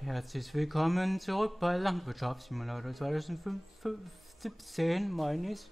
Herzlich willkommen zurück bei Landwirtschaftssimulator 2017, meine ich.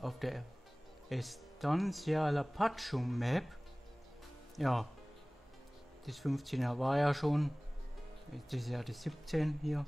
Auf der Estancia Lapacho Map. Ja, das 15er war ja schon. Das ist ja das 17 hier.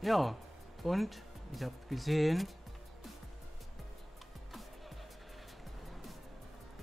Ja, und ich habe gesehen,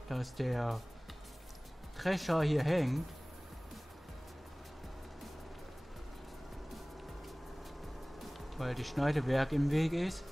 dass der Drescher hier hängt. Weil die Schneidewerk im Weg ist.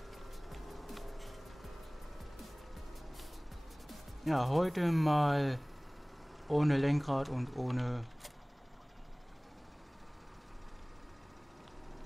Ja, heute mal ohne Lenkrad und ohne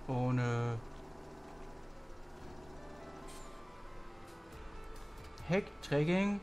ohne Hecktracking.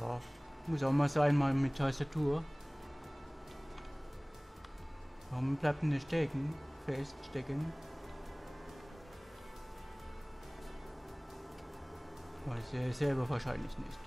Ja, muss auch mal sein, mal mit Tastatur. Warum bleibt denn stecken? Feststecken. Weiß er selber wahrscheinlich nicht.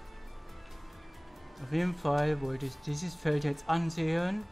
Auf jeden Fall wollte ich dieses Feld jetzt ansehen.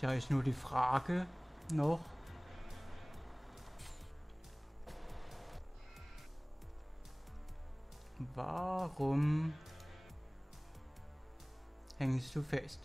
Da ist nur die Frage noch. Warum hängst du fest?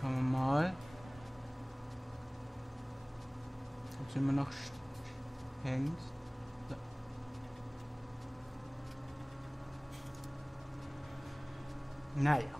Schauen wir mal. Ob du immer noch hängst. Naja.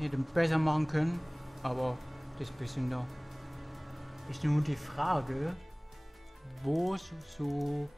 Hätte besser machen können, aber das bisschen da. Ist nur die Frage, wo so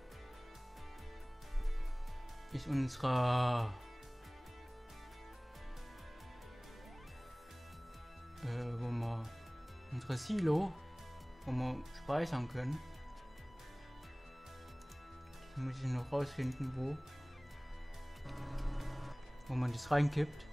ist unsere äh, wo wir unsere Silo, wo wir speichern können. Das muss ich noch rausfinden, wo wo man das reinkippt.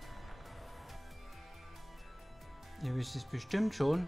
Ihr wisst es bestimmt schon.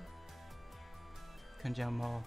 Könnt ja mal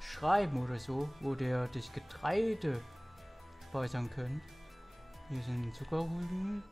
schreiben oder so, wo der das Getreide speichern könnt. Hier sind Zuckerrüben.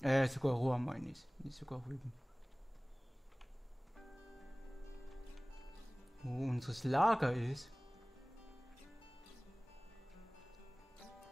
Äh, Zuckerrohr meine ich. Nicht Zuckerrüben. Wo unseres Lager ist.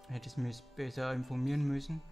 Hätte ich mich besser informieren müssen.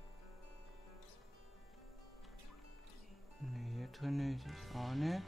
Drin ist es auch nicht.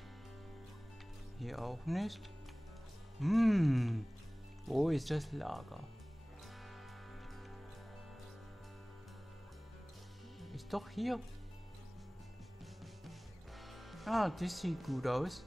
Hier auch nicht. Hm. Wo ist das Lager? Ist doch hier. Ah, das sieht gut aus.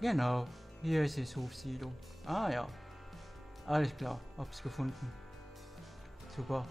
Genau. Hier ist es Hofsiedlung. Ah ja. Alles klar. Hab's gefunden. Super.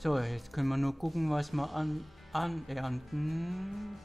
So, jetzt können wir nur gucken, was wir an anernten.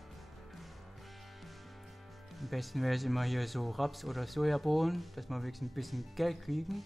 Am besten wäre es immer hier so Raps oder Sojabohnen, dass wir wenigstens ein bisschen Geld kriegen.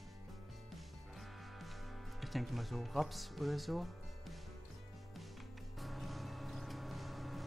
Ich denke mal so Raps oder so.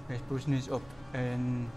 Ich weiß bloß nicht, ob in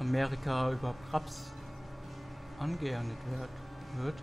Amerika überhaupt Raps angeerntet wird.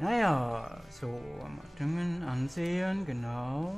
Naja, so, Düngen ansehen, genau.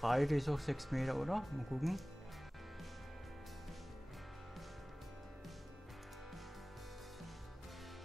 Breite ist auch 6 Meter, oder? Mal gucken.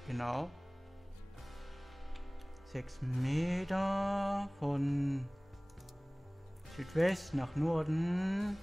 Genau. 6 Meter von Südwest nach Norden.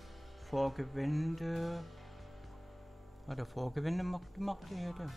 Hat er Vorgewände gemacht, die hätte?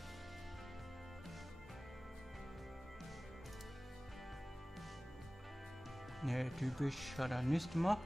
Ne, typisch hat er nicht gemacht.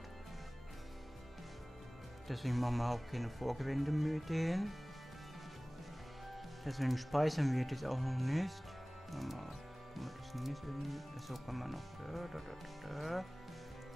Deswegen machen wir auch keine Vorgewände mit denen. Deswegen speichern wir das auch noch nicht. Kann das nicht irgendwie. So kann man noch.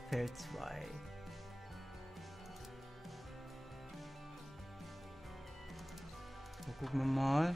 Feld 2. So, gucken wir mal.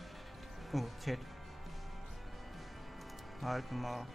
Oh, Z. Halt mal.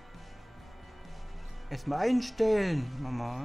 Erstmal einstellen. Mama.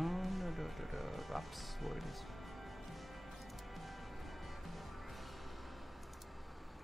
Raps wollte ich.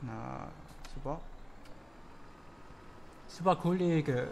Na, super. Super Kollege.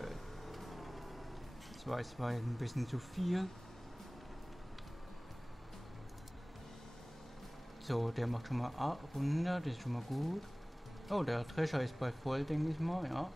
Das war jetzt mal ein bisschen zu viel. So, der macht schon mal 100, das ist schon mal gut. Oh, der Drescher ist bei voll, denke ich mal, ja.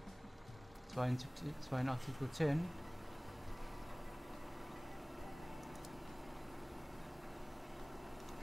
72, 82 Prozent.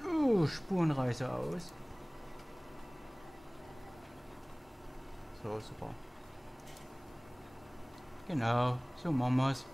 Uh, Spurenreise aus. So, super. Genau, so machen wir's.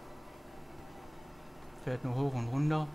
Fährt nur hoch und runter.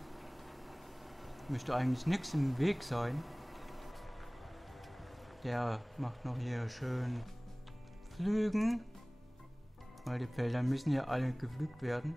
Müsste eigentlich nichts im Weg sein. Der macht noch hier schön Flügen. Weil die Felder müssen ja alle gepflügt werden.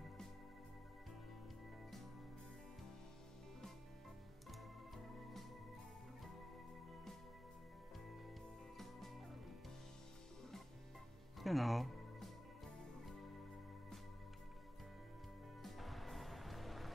Genau.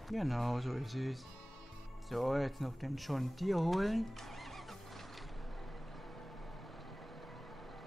Genau, so ist es. So, jetzt noch den John Deere holen.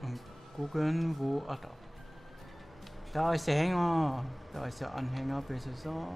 Und gucken, wo... Ach, da. Da ist der Hänger. Da ist der Anhänger, besser so.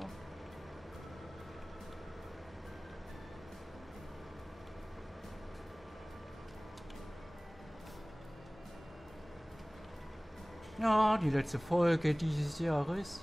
Ja, die letzte Folge dieses Jahres.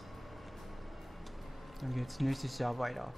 Dann geht's nächstes Jahr weiter.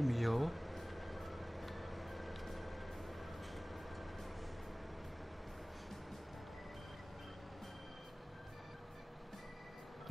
Lemio.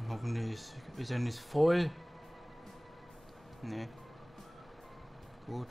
Hoffentlich ist er nicht voll. Nee. Gut.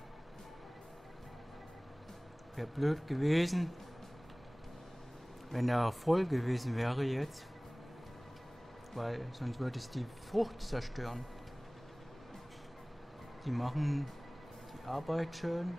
Wäre blöd gewesen, wenn er voll gewesen wäre jetzt. Weil sonst würde es die Frucht zerstören. Die machen die Arbeit schön.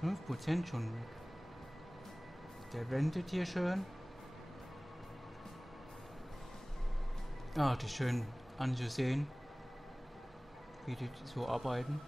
Fünf Prozent schon weg. Der wendet hier schön. Ah, die schön anzusehen, wie die so arbeiten.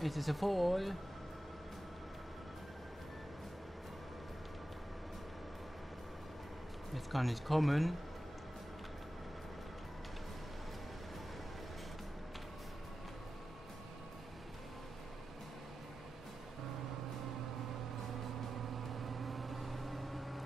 Jetzt ist er voll. Jetzt kann ich kommen.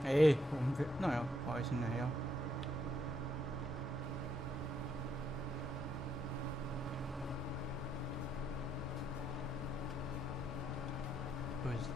Ey, warum wir... Naja, fahr ich nachher.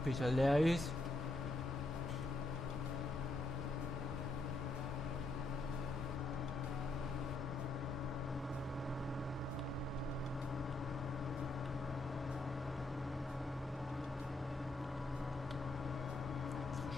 Bis er leer ist.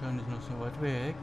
Wahrscheinlich noch so weit weg.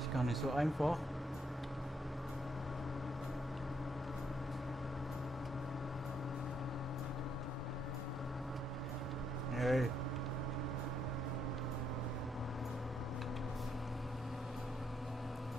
Ist gar nicht so einfach. Hey.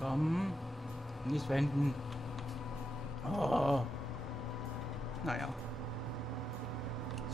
Komm. Nicht wenden. Oh. Naja.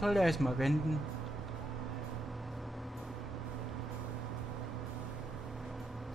Soll er erstmal wenden.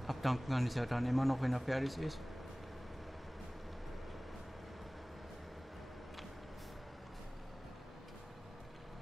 Abdanken kann ich ja dann immer noch, wenn er fertig ist.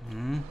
Hm.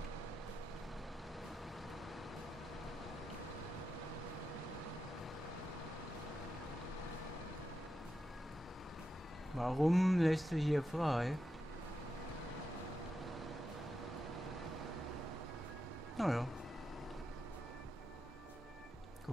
Warum lässt du hier frei?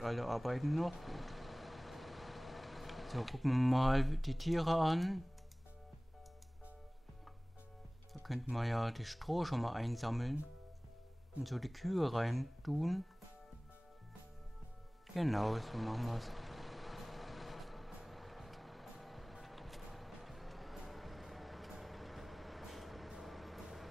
Gut, alle arbeiten noch. Gut. So, gucken wir mal die Tiere an. Da könnten wir ja die Stroh schon mal einsammeln. Und so die Kühe rein tun. Genau, so machen wir es.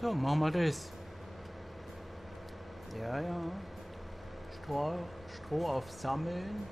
So, machen wir das. Ja, ja. Stroh, Stroh aufsammeln.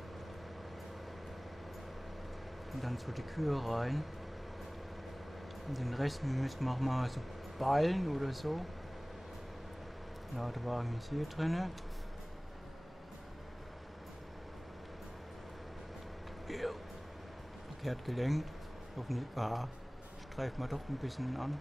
Und dann so die Kühe rein. Und den Rest müssen wir mal so ballen oder so. Ladewagen ist hier drin. Verkehrt gelenkt. Hoffentlich. Ah, streift mal doch ein bisschen an.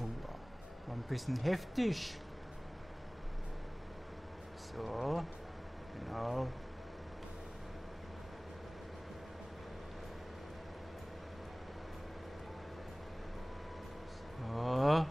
Oh, war ein bisschen heftig. So, genau. So.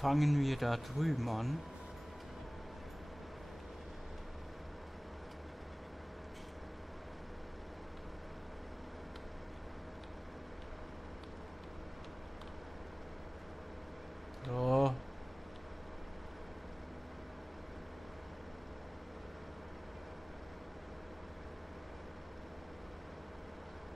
Fangen wir da drüben an.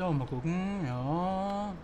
So, mal gucken, ja.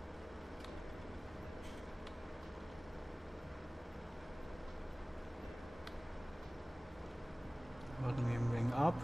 Warten wir ein wenig ab.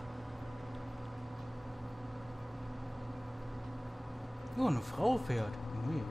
Oh, eine Frau fährt. Nee.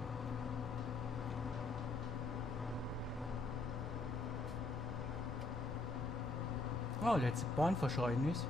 Oh, letzte Bahnverschreinis.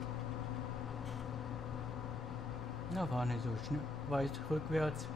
Na, war nicht so schnell, weit rückwärts.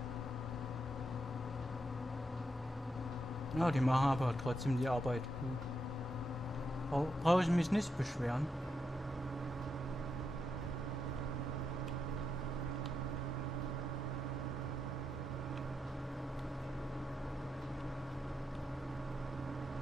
Ja, die machen aber trotzdem die Arbeit gut. Brauche ich mich nicht beschweren.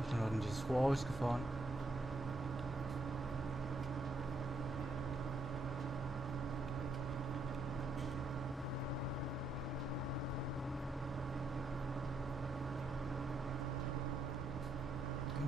Dann hatten dieses Rohr ausgefahren.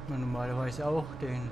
Man normalerweise auch den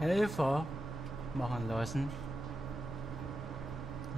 Helfer machen lassen.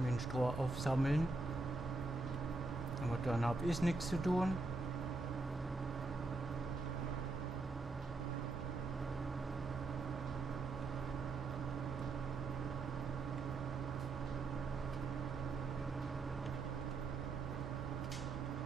Den Stroh aufsammeln. Aber dann habe ich nichts zu tun.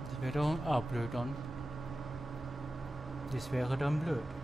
Das wäre doch auch blöd dann. Das wäre dann blöd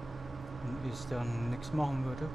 und ich dann nichts machen würde.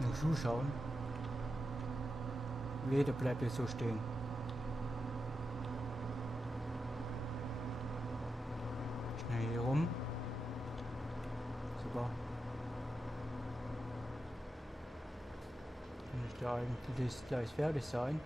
Nur zuschauen. Jeder bleibt jetzt so stehen. Schnell hier rum. Super. Dann müsste eigentlich gleich fertig sein.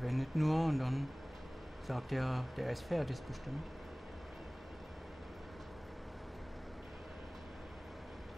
Der wendet nur und dann sagt er, der ist fertig bestimmt.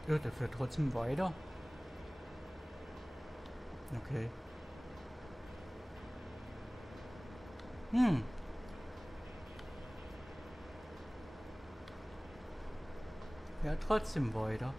Ja, der fährt trotzdem weiter. Okay. Hm. Ja, trotzdem weiter.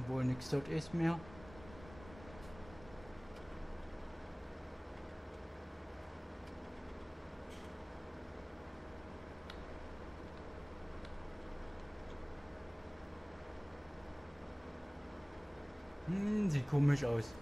Obwohl nichts dort ist mehr. Hm, komisch aus.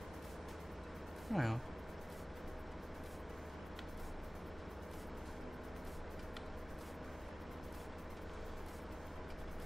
Naja.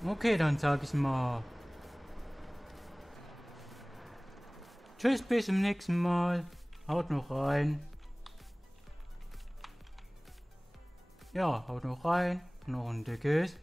Okay, dann sag ich mal Tschüss, bis zum nächsten Mal. Haut noch rein. Ja, haut noch rein. Noch ein dickes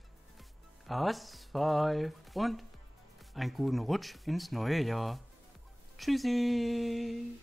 Ass 5 und einen guten Rutsch ins neue Jahr. Tschüssi.